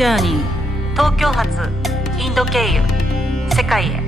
ジャーニー。東京発インド経由。世界へ。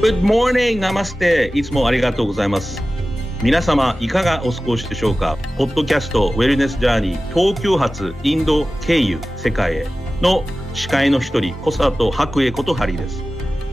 Good morning ナマステいつもありがとうございます。皆様いかがお過ごしでしょうか？ポッドキャストウェルネスジャーニー東京発インド経由世界への司会の一人小里白衣ことハリーです。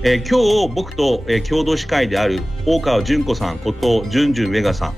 えー、今日僕と、えー、共同司会である大川純子さんことじゅんじゅんメガさん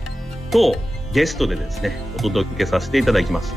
とゲストでですねお届けさせていただきます。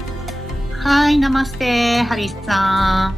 はいナマステハリスさ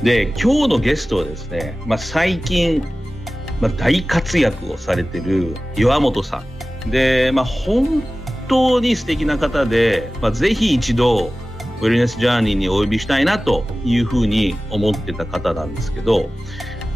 ん。で今日のゲストはですね、まあ、最近、まあ、大活躍をされてる岩本さん。で、まあ、本当に素敵な方で、まあ、ぜひ一度ウェルネスジャーニーにお呼びしたいなというふうに思ってた方なんですけど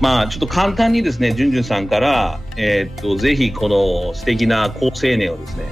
まあ、ちょっと簡単にですね、じゅんじゅんさんから、えー、っと、ぜひこの素敵な好青年をですね、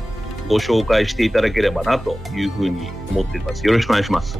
ご紹介していただければなというふうに思っています。よろしくお願いします。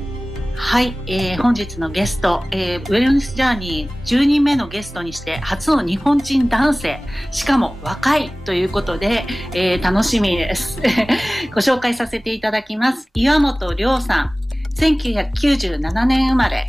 はい、えー、本日のゲスト、えー、ウェルネスジャーニー10人目のゲストにして初の日本人男性しかも若いということで、えー、楽しみです ご紹介させていただきます岩本亮さん1997年生まれ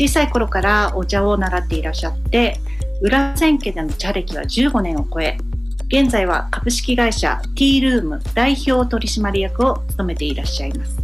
小さい頃からお茶を習っていらっしゃって裏千家での茶歴は15年を超え現在は株式会社ティールーム代表取締役を務めていらっしゃいます。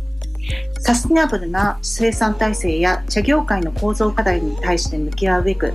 サステナブルな生産体制や茶業界の構造課題に対して向き合うべく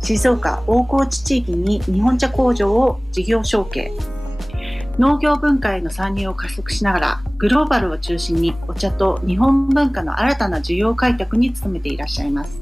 静岡大河内地域に日本茶工場を事業承継。農業文化への参入を加速しながらグローバルを中心にお茶と日本文化の新たな需要開拓に努めていらっしゃいます。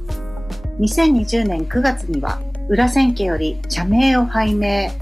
2020年9月には裏千家より茶名を拝命。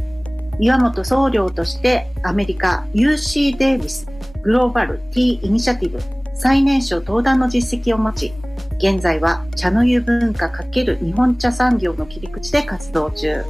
岩本総領としてアメリカ UC デイビスグローバル T イニシアティブ最年少登壇の実績を持ち現在は茶の湯文化×日本茶産業の切り口で活動中。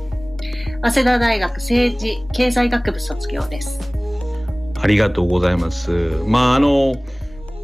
早稲田大学政治経済学部卒業です。ありがとうございます。まああの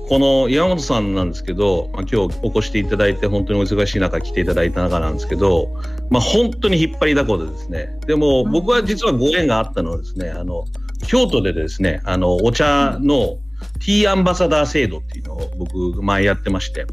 この岩本さんなんですけど、まあ、今日お越していただいて本当にお忙しい中来ていただいた中なんですけど、まあ、本当に引っ張りだこでですねでも僕は実はご縁があったのはですねあの京都でですねあのお茶の T アンバサダー制度っていうのを僕前やってまして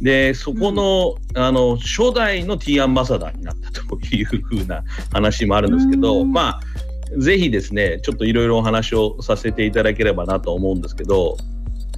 でそこの,、あの初代の T アンバサダーになったというふうな話もあるんですけど、まあぜひですねちょっといろいろお話をさせていただければなと思うんですけど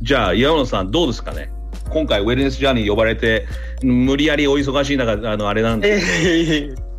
じゃあ岩野さんどうですかね？今回ウェルネスジャーニー呼ばれて無理やりお忙しい中あのあれなんですけど。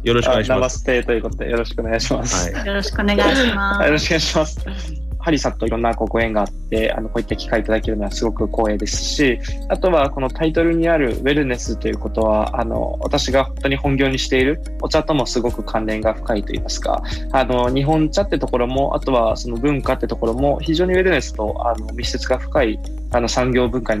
よろしくお願いします。ナマステということでよろしくお願いします。はい、よろしくお願いします。よろしくお願いします。ハリーさんといろんなご縁があって、あの、こういった機会いただけるのはすごく光栄ですし、あとはこのタイトルにあるウェルネスということは、あの、私が本当に本業にしているお茶ともすごく関連が深いといいますか、あの、日本茶ってところも、あとはその文化ってところも、非常にウェルネスとあの密接が深いあの産業文化に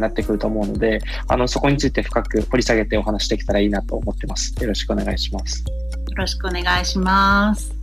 なってくると思うので、あの、そこについて深く掘り下げてお話できたらいいなと思ってます。よろしくお願いします。よろしくお願いします。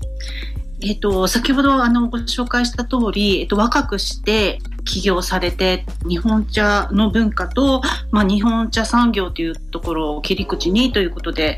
えっと、先ほどあのご紹介した通り、えっと、若くして起業されて日本茶の文化と、まあ、日本茶産業というところを切り口にということで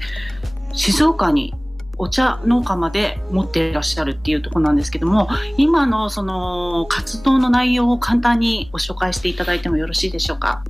静岡にお茶農家まで持っていらっしゃるっていうとこなんですけども今のその活動の内容を簡単にご紹介していただいてもよろしいでしょうか？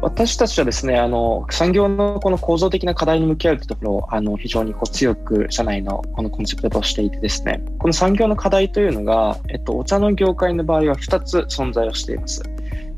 私たちはですね、あの、産業のこの構造的な課題に向き合うというところを、あの、非常にこう強く社内のこのコンセプトとしていてですね、この産業の課題というのが、えっと、お茶の業界の場合は2つ存在をしています。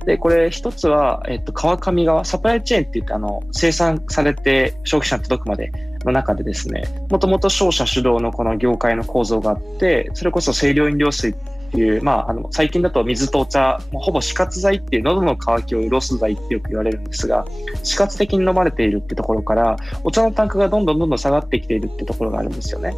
で、これ一つは、えっと、川上側、サプライチェーンって言って、あの、生産されて消費者に届くまでの中でですね、もともと商社主導のこの業界の構造があって、それこそ清涼飲料水っていう、まあ、あの最近だと水とお茶、もほぼ死活剤っていう喉の渇きを潤す剤ってよく言われるんですが、死活的に飲まれているってところから、お茶の単価がどんどんどんどん下がってきているってところがあるんですよね。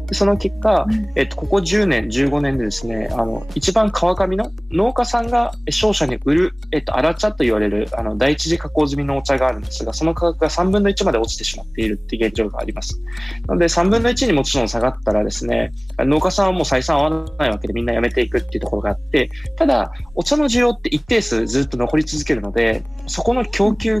でその結果、えっと、ここ10年、15年でですね、あの、一番川上の農家さんが商社に売る、えっと、荒茶と言われる、あの、第一次加工済みのお茶があるんですが、その価格が3分の1まで落ちてしまっているっていう現状があります。なので、3分の1にもちろん下がったらですね、農家さんはもう採算合わないわけでみんなやめていくっていうところがあって、ただ、お茶の需要って一定数ずっと残り続けるので、そこの供給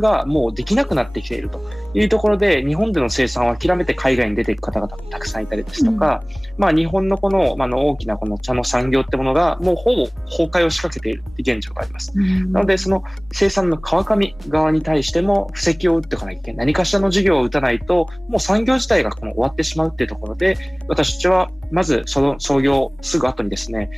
がもうできなくなってきているというところで、日本での生産を諦めて海外に出ていく方々もたくさんいたりですとか、うん、まあ日本のこの、まあ、の大きなこの茶の産業ってものがもうほぼ崩壊を仕掛けているって現状があります。うん、なので、その生産の川上側に対しても布石を打っていかなきゃいけない。何かしらの事業を打たないと、もう産業自体がこの終わってしまうっていうところで、私たちはまずその創業すぐ後にですね、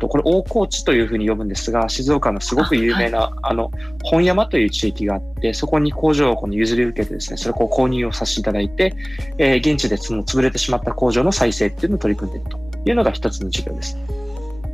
とこれ大河内というふうに呼ぶんですが、静岡のすごく有名な、あの、本山という地域があって、そこに工場をこの譲り受けてですね、それをこう購入をさせていただいて、えー、現地でその潰れてしまった工場の再生っていうのを取り組んでいるというのが一つの事業です。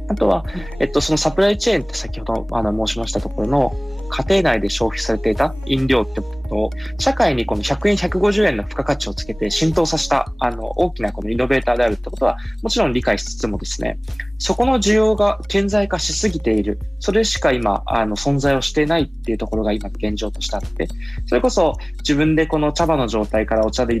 あとは、えっと、そのサプライチェーンって先ほどあの申しましたところの家庭内で消費されていた飲料ってと社会にこの100円、150円の付加価値をつけて浸透させたあの大きなこのイノベーターであるってことはもちろん理解しつつもですね、そこの需要が顕在化しすぎている、それしか今あの存在をしていないっていうところが今現状としてあって、それこそ自分でこの茶葉の状態からお茶で入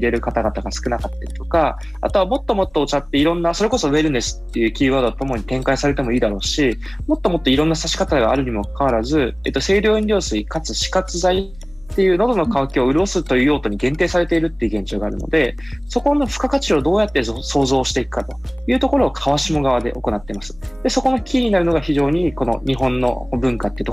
れる方々が少なかったりとか、あとはもっともっとお茶っていろんな、それこそウェルネスっていうキーワードとともに展開されてもいいだろうし、もっともっといろんな指し方があるにもかかわらず、えっと、清涼飲料水かつ死活剤っていう喉の渇きを潤すという用途に限定されているっていう現状があるので、そこの付加価値をどうやって創造していくかというところを川下側で行っています。で、そこのキーになるのが非常にこの日本の文化っていうと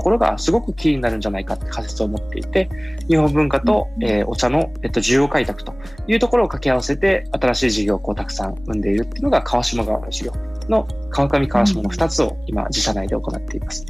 ころがすごくキーになるんじゃないかって仮説を持っていて、日本文化と、えー、お茶の、えっと、需要開拓というところを掛け合わせて新しい事業をこうたくさん生んでいるっていうのが川下側の事業の川上川下の2つを今自社内で行っています。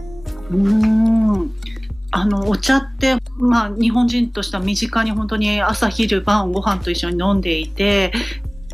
うんあのお茶って、まあ、日本人としては身近に本当に朝昼晩ご飯と一緒に飲んでいて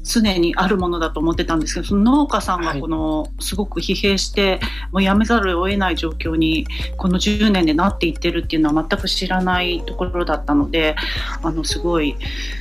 常にあるものだと思ってたんですけどその農家さんがこの、はい、すごく疲弊してもうやめざるを得ない状況にこの10年でなっていってるっていうのは全く知らないところだったのであのすごい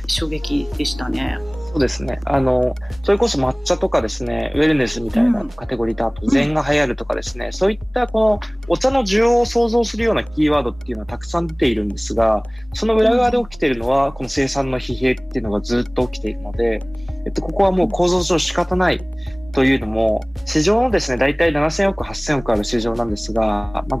衝撃でしたね。そうですね。あの、それこそ抹茶とかですね、ウェルネスみたいなカテゴリーと、あと禅が流行るとかですね、そういったこのお茶の需要を想像するようなキーワードっていうのはたくさん出ているんですが、その裏側で起きているのは、この生産の疲弊っていうのがずっと起きているので、えっと、ここはもう構造上仕方ないというのも、市場のですね、大体7000億、8000億ある市場なんですが、まあ、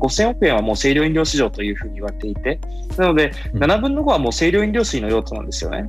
5000億円はもう清涼飲料市場というふうに言われていて、なので、7分の5はもう清涼飲料水の用途なんですよね。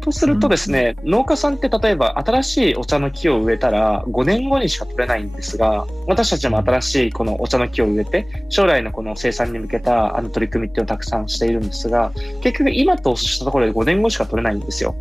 とするとですね、うん、農家さんって例えば新しいお茶の木を植えたら5年後にしか取れないんですが、私たちも新しいこのお茶の木を植えて、将来のこの生産に向けたあの取り組みっていうのをたくさんしているんですが、結局今投資したところで5年後しか取れないんですよ。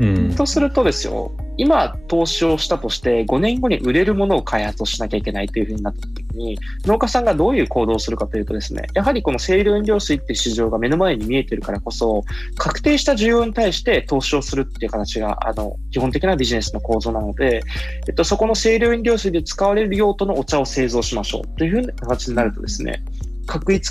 うん、とするとですよ、今投資をしたとして5年後に売れるものを開発をしなきゃいけないというふうになった時に農家さんがどういう行動をするかというとですねやはりこの清涼飲料水っていう市場が目の前に見えてるからこそ確定した需要に対して投資をするっていう形があの基本的なビジネスの構造なので、えっと、そこの清涼飲料水で使われる用途のお茶を製造しましょうというふうな形になるとですね確一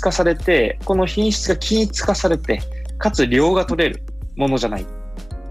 化されてこの品質が均一化されてかつ量が取れるものじゃない。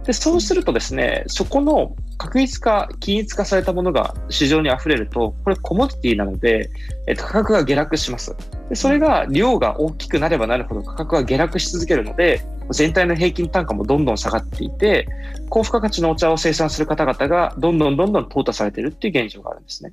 でそうするとですね、そこの確一化、均一化されたものが市場に溢れると、これコモディティなので、えっと、価格が下落します。でそれが量が大きくなればなるほど価格が下落し続けるので、全体の平均単価もどんどん下がっていて、高付加価値のお茶を生産する方々がどんどんどんどん淘汰されているっていう現状があるんですね。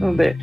なので、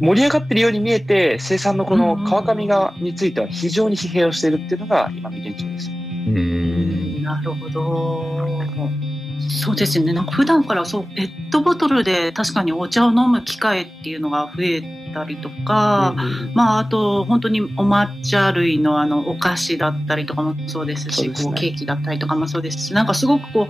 盛り上がっているように見えて、生産のこの川上側については非常に疲弊をしているっていうのが今の現状です。うんなるほど。そうですね。なんか普段からそうペットボトルで確かにお茶を飲む機会っていうのが増えたりとか、うん、まああと本当にお抹茶類のあのお菓子だったりとかもそうですし、ね、こうケーキだったりとかもそうですし、なんかすごくこ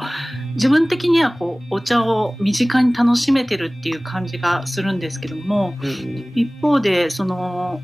う自分的にはこうお茶を身近に楽しめてるっていう感じがするんですけども、うん、一方でその。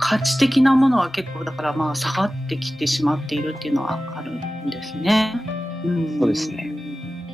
価値的なものは結構だからまあ下がってきてしまっているっていうのはあるんですね。うん、そうですね。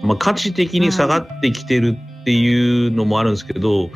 まあ価値的に下がってきてるっていうのもあるんですけど、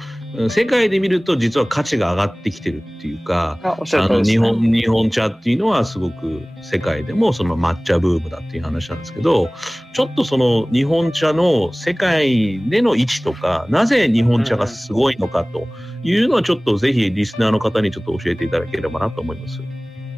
世界で見ると実は価値が上がってきてるっていうか、あの日本日本茶っていうのはすごく世界でもその抹茶ブームだっていう話なんですけど、ちょっとその日本茶の世界での位置とか、なぜ日本茶がすごいのかというのはちょっとぜひリスナーの方にちょっと教えていただければなと思います。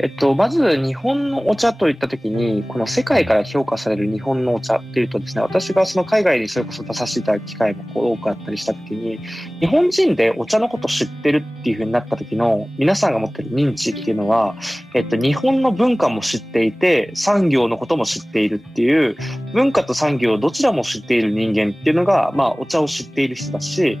えっと、まず日本のお茶といったときに、この世界から評価される日本のお茶っていうとですね、私がその海外にそれこそ出させていただく機会も多くあったりしたときに、日本人でお茶のこと知ってるっていうふうになった時の皆さんが持ってる認知っていうのは、えっと、日本の文化も知っていて、産業のことも知っているっていう、文化と産業どちらも知っている人間っていうのが、まあ、お茶を知っている人だし、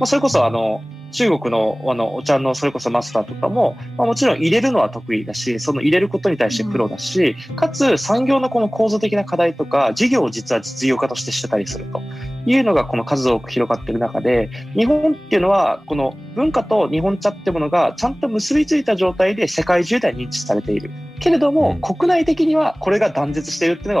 まあ、それこそあの、中国のあのお茶のそれこそマスターとかも、まあ、もちろん入れるのは得意だしその入れることに対してプロだし、うん、かつ産業のこの構造的な課題とか事業を実は実用化としてしてたりするというのがこの数多く広がっている中で日本っていうのはこの文化と日本茶ってものがちゃんと結びついた状態で世界中では認知されている。けれども、国内的にはこれが断絶しているっていうのが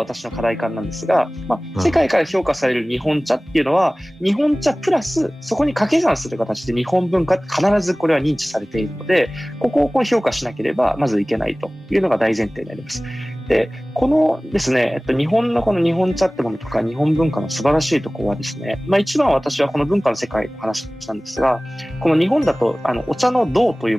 私の課題感なんですが、まあ、世界から評価される日本茶っていうのは、日本茶プラスそこに掛け算する形で日本文化って必ずこれは認知されているので、ここをこう評価しなければまずいけないというのが大前提になります。で、このですね、えっと、日本のこの日本茶ってものとか日本文化の素晴らしいところはですね、まあ一番私はこの文化の世界の話したんですが、この日本だとあのお茶の道という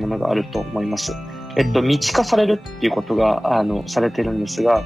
ものがあると思います。えっと、道化されるっていうことが、あの、されてるんですが、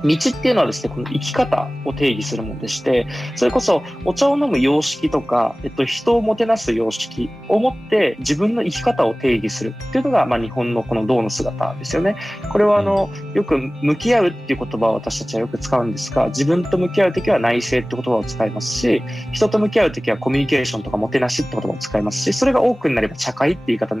道っていうのはですね、この生き方を定義するものでして、それこそお茶を飲む様式とか、えっと、人をもてなす様式をもって自分の生き方を定義するっていうのが、まあ、日本のこの道の姿ですよね。これはあの、よく向き合うっていう言葉を私たちはよく使うんですが、自分と向き合うときは内政って言葉を使いますし、人と向き合うときはコミュニケーションとかもてなしって言葉を使いますし、それが多くになれば社会って言い方に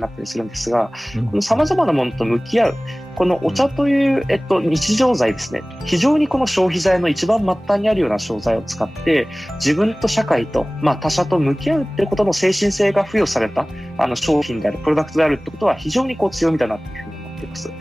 なったりするんですが、この様々なものと向き合う、このお茶という、えっと、日常剤ですね。非常にこの消費財の一番末端にあるような商材を使って自分と社会と、まあ、他者と向き合うっていうことの精神性が付与されたあの商品であるプロダクトであるってことは非常にこう強みだなというふうに思っています。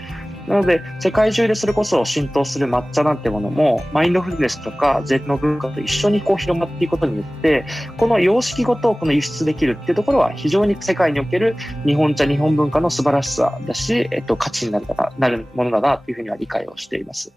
なので、世界中でそれこそ浸透する抹茶なんてものも、マインドフルネスとか禅の文化と一緒にこう広まっていくことによって、この様式ごとこの輸出できるっていうところは非常に世界における日本茶、日本文化の素晴らしさだし、えっと、価値になるなるものだなというふうには理解をしています。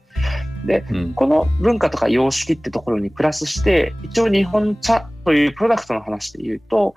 で、うん、この文化とか様式ってところにプラスして、一応日本茶というプロダクトの話で言うと、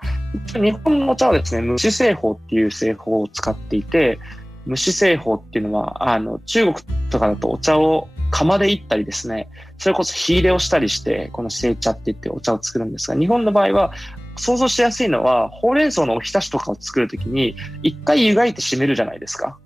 日本の茶はですね、蒸し製法っていう製法を使っていて、蒸し製法っていうのは、あの、中国とかだとお茶を釜でいったりですね、それこそ火入れをしたりして、この製茶って言ってお茶を作るんですが、日本の場合は、想像しやすいのは、ほうれん草のおひたしとかを作るときに、一回湯がいて締めるじゃないですか。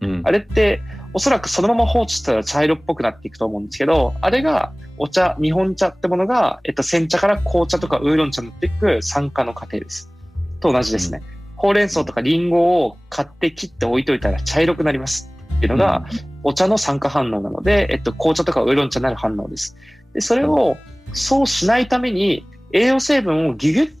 うん、あれって、おそらくそのまま放置したら茶色っぽくなっていくと思うんですけど、あれがお茶、日本茶ってものが、えっと、煎茶から紅茶とかウーロン茶になっていく酸化の過程です。と同じですね。うんほうれん草とかリンゴを買って切って置いといたら茶色くなります。っていうのが、お茶の酸化反応なので、えっと、紅茶とかウーロン茶になる反応です。で、それをそうしないために、栄養成分をギュギュッ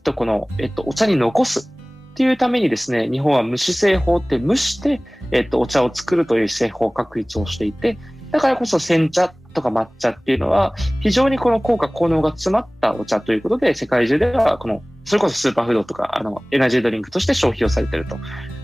とこの、えっと、お茶に残すっていうためにですね、日本は蒸し製法って蒸して、えっと、お茶を作るという製法確立をしていて、だからこそ煎茶とか抹茶っていうのは、非常にこの効果効能が詰まったお茶ということで、世界中ではこの、それこそスーパーフードとか、あの、エナジードリンクとして消費をされてると。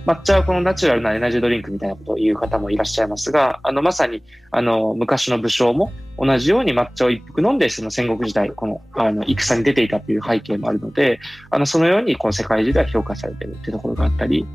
抹茶はこのナチュラルなエナジードリンクみたいなことを言う方もいらっしゃいますが、あの、まさに、あの、昔の武将も同じように抹茶を一服飲んで、その戦国時代、この、あの、戦に出ていたという背景もあるので、あの、そのように、この世界中では評価されてるっていうところがあったり、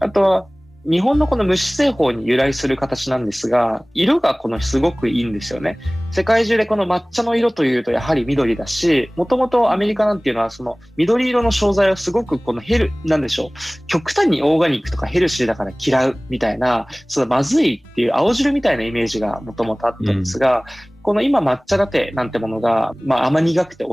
あとは、日本のこの無視製法に由来する形なんですが、色がこのすごくいいんですよね。世界中でこの抹茶の色というとやはり緑だし、もともとアメリカなんていうのはその緑色の商材をすごくこのヘル、なんでしょう、極端にオーガニックとかヘルシーだから嫌うみたいな、そのまずいっていう青汁みたいなイメージがもともとあったんですが、この今抹茶ラテなんてものが、まあ甘苦くて美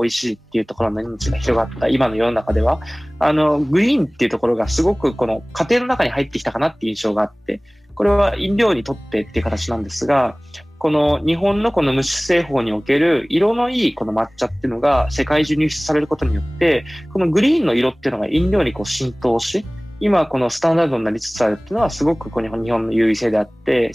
味しいっていうところの認知が広がった今の世の中では、あの、グリーンっていうところがすごくこの家庭の中に入ってきたかなっていう印象があって、これは飲料にとってっていう形なんですが、この日本のこの蒸し製法における色のいいこの抹茶っていうのが世界中に輸出されることによって、このグリーンの色っていうのが飲料にこう浸透し、今このスタンダードになりつつあるっていうのはすごくこう日本の優位性であって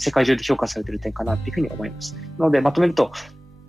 世界中で評価されている点かなっていうふうに思います。なのでまとめると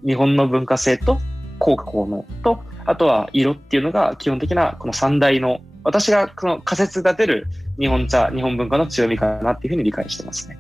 日本の文化性と効果効能とあとは色っていうのが基本的なこの三大の私がこの仮説立てる日本茶日本文化の強みかなっていうふうに理解してますね。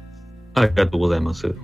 ありがとうございます。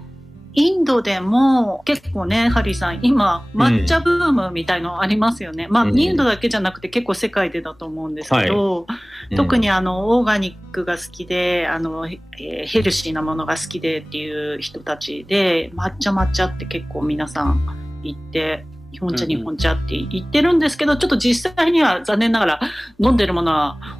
インドでも結構ね、ハリーさん、今、抹茶ブームみたいのありますよね。うん、まあ、インドだけじゃなくて結構世界でだと思うんですけど、はい。うん、特にあの、オーガニックが好きで、あの、えー、ヘルシーなものが好きでっていう人たちで、抹茶抹茶って結構皆さん言って、日本茶日本茶って言ってるんですけど、ちょっと実際には残念ながら飲んでるものは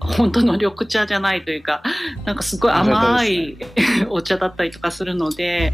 本当の緑茶じゃないというかなんかすごい甘い お茶だったりとかするので、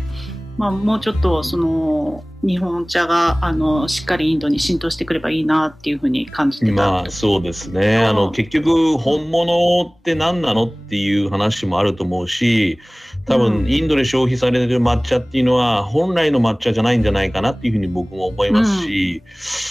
まあ、もうちょっとその日本茶があのしっかりインドに浸透してくればいいなっていうふうに感じてまあそうですね。あの結局本物って何なのっていう話もあると思うし多分インドで消費されてる抹茶っていうのは本来の抹茶じゃないんじゃないかなっていうふうに僕も思いますし、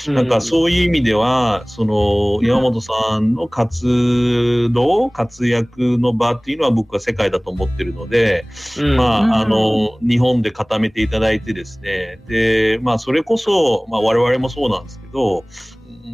うん、なんかそういう意味ではその山本さんの活動活躍の場っていうのは僕は世界だと思ってるので、うん、まああの日本で固めていただいてですね。でまあそれこそ、まあ、我々もそうなんですけど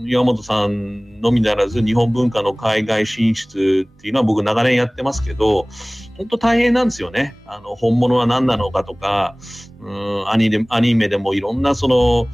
岩本さんのみならず日本文化の海外進出っていうのは僕長年やってますけど本当大変なんですよね。あの本物は何なのかとかうんアニメでもいろんなその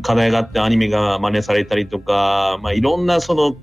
課題があってアニメが真似されたりとか、まあ、いろんなその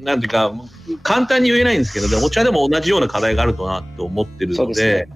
なんていうか簡単に言えないんですけどお茶でも同じような課題があるとなって思ってるので。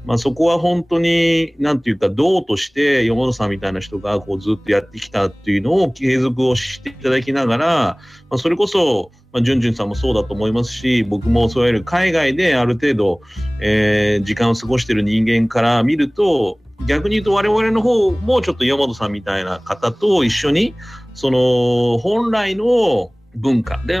まあ、そこは本当に、なんていうか、道として、山本さんみたいな人がこうずっとやってきたっていうのを継続をしていただきながら、まあ、それこそ、まあ、じゅんじゅんさんもそうだと思いますし、僕もそういう海外である程度、えー、時間を過ごしている人間から見ると、逆に言うと我々の方もちょっと山本さんみたいな方と一緒に、その、本来の文化で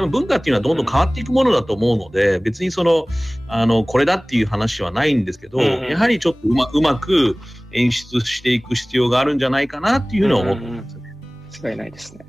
文化っていうのはどんどん変わっていくものだと思うので、別にそのあのこれだっていう話はないんですけど、うん、やはりちょっとうまうまく演出していく必要があるんじゃないかなっていうのは思ってますね。間違いないですね。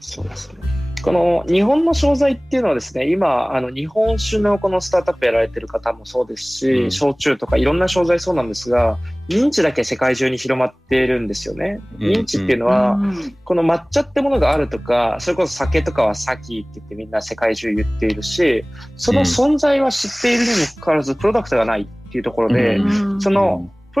そうですね。この日本の商材っていうのはですね、今、あの日本酒のこのスタートアップやられてる方もそうですし、うん、焼酎とかいろんな商材そうなんですが、認知だけ世界中に広まっているんですよね。認知っていうのは、うん、この抹茶ってものがあるとか、それこそ酒とかはサキって言ってみんな世界中言っているし、その存在は知っているにもかかわらず、プロダクトがないっていうところで、そのプ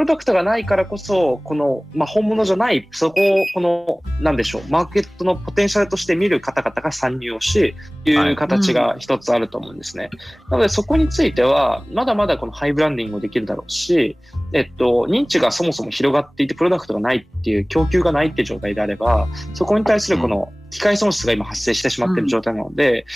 ロダクトがないからこそ、この、まあ、本物じゃない、そこを、この、なんでしょう、マーケットのポテンシャルとして見る方々が参入をし、いう形が一つあると思うんですね。うん、なので、そこについては、まだまだこのハイブランディングもできるだろうし、えっと、認知がそもそも広がっていて、プロダクトがないっていう、供給がないっていう状態であれば、そこに対するこの機械損失が今発生してしまっている状態なので、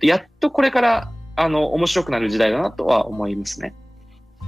うん、やっとこれから、あの、面白くなる時代だなとは思いますね。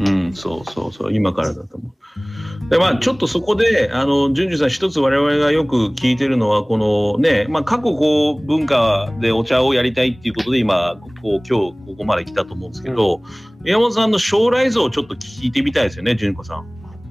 うん、そうそうそう、今からだと思う。で、まあ、ちょっとそこで、あの、淳二さん、一つ我々がよく聞いてるのは、このね、まあ、過去こう、文化でお茶をやりたいっていうことで、今、こう、今日、ここまで来たと思うんですけど、うん、山本さんの将来像をちょっと聞いてみたいですよね、淳子さん。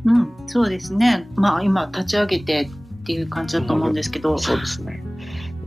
うん、そうですね。まあ、今、立ち上げてっていう感じだと思うんですけど。そうですね。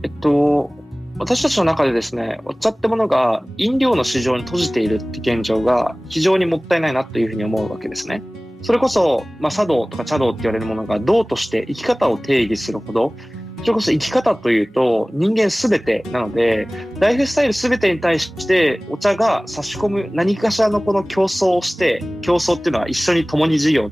えっと、私たちの中でですね、お茶ってものが飲料の市場に閉じているって現状が非常にもったいないなというふうに思うわけですね。それこそ、まあ、茶道とか茶道って言われるものが道として生き方を定義するほど、それこそ生き方というと人間すべてなので、ライフスタイルすべてに対してお茶が差し込む何かしらのこの競争をして、競争っていうのは一緒に共に事業を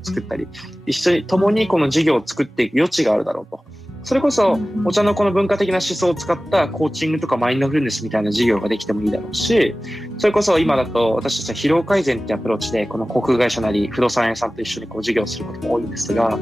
作ったり、一緒に共にこの事業を作っていく余地があるだろうと。それこそお茶のこの文化的な思想を使ったコーチングとかマインドフルネスみたいな事業ができてもいいだろうしそれこそ今だと私たちは疲労改善ってアプローチでこの航空会社なり不動産屋さんと一緒にこう事業することも多いんですが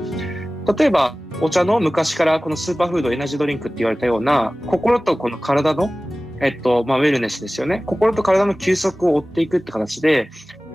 例えばお茶の昔からこのスーパーフードエナジードリンクって言われたような心とこの体のえっとまあ、ウェルネスですよね。心と体の休息を追っていくって形で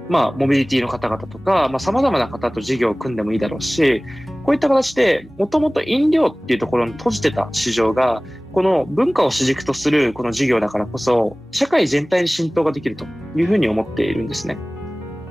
まあ、モビリティの方々とか、まあ、様々な方と事業を組んでもいいだろうし、こういった形で、もともと飲料っていうところに閉じてた市場が、この文化を主軸とするこの事業だからこそ、社会全体に浸透ができるというふうに思っているんですね。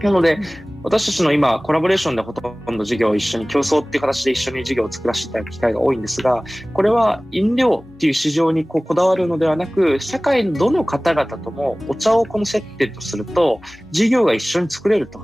なので、私たちの今、コラボレーションでほとんど事業を一緒に競争っていう形で一緒に事業を作らせていただく機会が多いんですが、これは飲料っていう市場にこうこだわるのではなく、社会のどの方々ともお茶をこの接点とすると、事業が一緒に作れると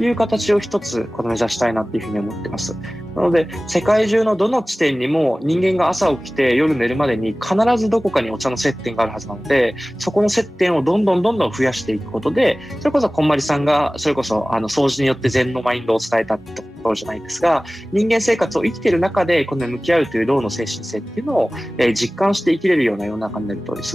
いう形を一つこの目指したいなっていうふうに思ってます。なので、世界中のどの地点にも人間が朝起きて夜寝るまでに必ずどこかにお茶の接点があるはずなので、そこの接点をどんどんどんどん増やしていくことで、それこそこんまりさんが、それこそあの掃除によって禅のマインドを伝えたところじゃないですが、人間生活を生きている中で、この向き合うという労の精神性っていうのを、実感して生きれるような世の中になると、す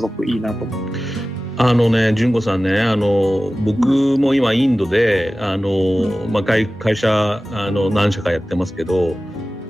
ごくいいなと思ってます。あのね、純子さんね、あの僕も今インドで、あのまあ会会社あの何社かやってますけど、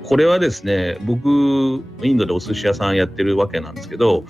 これはですね、僕インドでお寿司屋さんやってるわけなんですけど、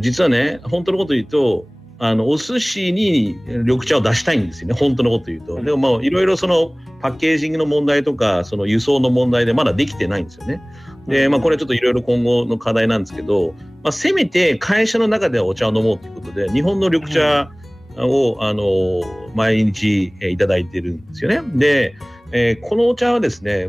実はね、本当のこと言うと、あのお寿司に緑茶を出したいんですよね、本当のこと言うと。でもいろいろそのパッケージングの問題とか、その輸送の問題でまだできてないんですよね。で、まあ、これちょっといろいろ今後の課題なんですけど、まあ、せめて会社の中ではお茶を飲もうということで、日本の緑茶を、あの、毎日いただいてるんですよね。で、えー、このお茶はですね、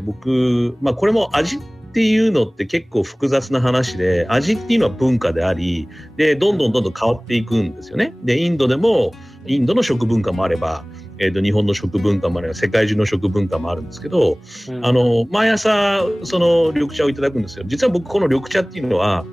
僕、まあ、これも味っていうのって結構複雑な話で、味っていうのは文化であり、で、どんどんどんどん変わっていくんですよね。で、インドでも、インドの食文化もあれば、えーと、日本の食文化もあれば世界中の食文化もあるんですけど、うん、あの毎朝その緑茶をいただくんですよ実は僕この緑茶っていうのは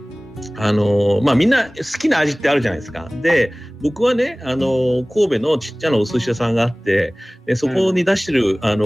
あのまあ、みんな好きな味ってあるじゃないですか。で僕はねあの神戸のちっちゃなお寿司屋さんがあってでそこに出してる、あの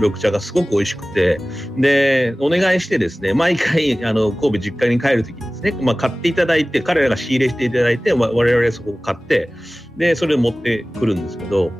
緑茶がすごく美味しくてでお願いしてですね毎回あの神戸実家に帰る時にですね、まあ、買っていただいて彼らが仕入れしていただいて我々そこを買ってでそれを持ってくるんですけど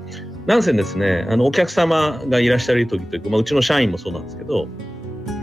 なんせですね、あの、お客様がいらっしゃる時というか、まあ、うちの社員もそうなんですけど、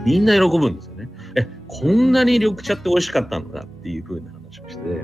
みんな喜ぶんですよね。え、こんなに緑茶って美味しかったんだっていうふうな話をして、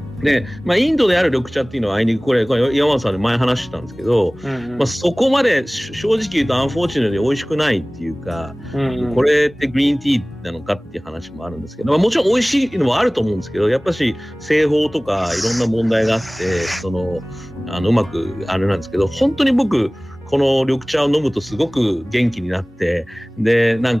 で、まあ、インドである緑茶っていうのはあいにくこれ、これ山本さんで前話したんですけど、うんうん、まあ、そこまで正直言うとアンフォーチュネルに美味しくないっていうか、うんうん、これってグリーンティーなのかっていう話もあるんですけど、まあ、もちろん美味しいのもあると思うんですけど、やっぱし製法とかいろんな問題があって、その、あの、うまくあれなんですけど、本当に僕、この緑茶を飲むとすごく元気になってでなん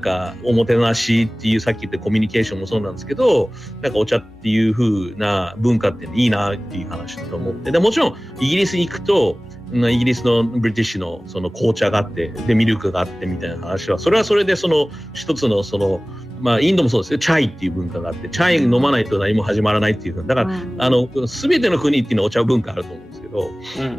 かおもてなしっていうさっき言ったコミュニケーションもそうなんですけどなんかお茶っていう風な文化っていいなっていう話だと思って。でもちろんイギリスに行くとイギリスのブリティッシュのその紅茶があってでミルクがあってみたいな話はそれはそれでその一つのそのまあ、インドもそうですよ。チャイっていう文化があってチャイ飲まないと何も始まらないっていうだから、うん、あの全ての国っていうのはお茶文化あると思うんですけど、うん、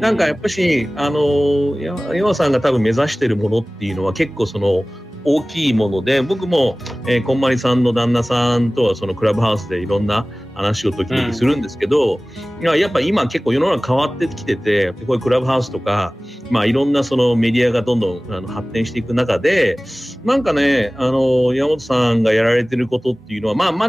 なんかやっぱしあの山さんが多分目指してるものっていうのは結構その大きいもので僕も、えー、こんまりさんの旦那さんとはそのクラブハウスでいろんな話を時々するんですけど、うん、やっぱ今結構世の中変わってきててこういうクラブハウスとか、まあ、いろんなそのメディアがどんどんあの発展していく中でなんかねあの山本さんがやられてることっていうのは、まあ、ま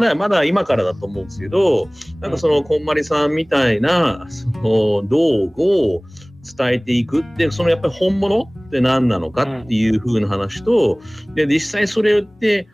だまだ今からだと思うんですけどなんかそのこんまりさんみたいなその道具を伝えていくってそのやっぱり本物って何なのかっていう風な話と、で実際それって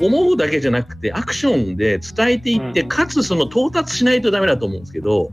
思うだけじゃなくてアクションで伝えていって、かつその到達しないとダメだと思うんですけど、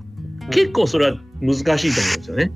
結構それは難しいと思うんですよね。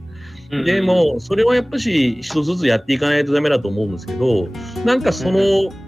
でもそれはやっぱし一つずつやっていかないとダメだと思うんですけどなんかその、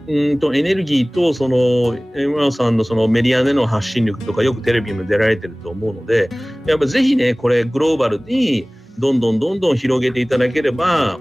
うん。とエネルギーとその山野さんのそのメディアでの発信力とかよくテレビも出られてると思うのでやっぱぜひねこれグローバルにどんどんどんどん広げていただければ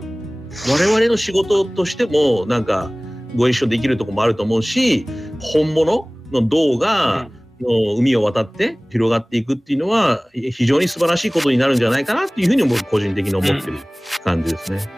我々の仕事としてもなんかご一緒できるところもあると思うし本物の銅が、の海を渡って広がっていくっていうのは非常に素晴らしいことになるんじゃないかなっていうふうに僕個人的に思ってる感じですね。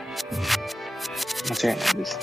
間違いないです。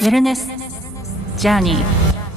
ウェルネスジャーニー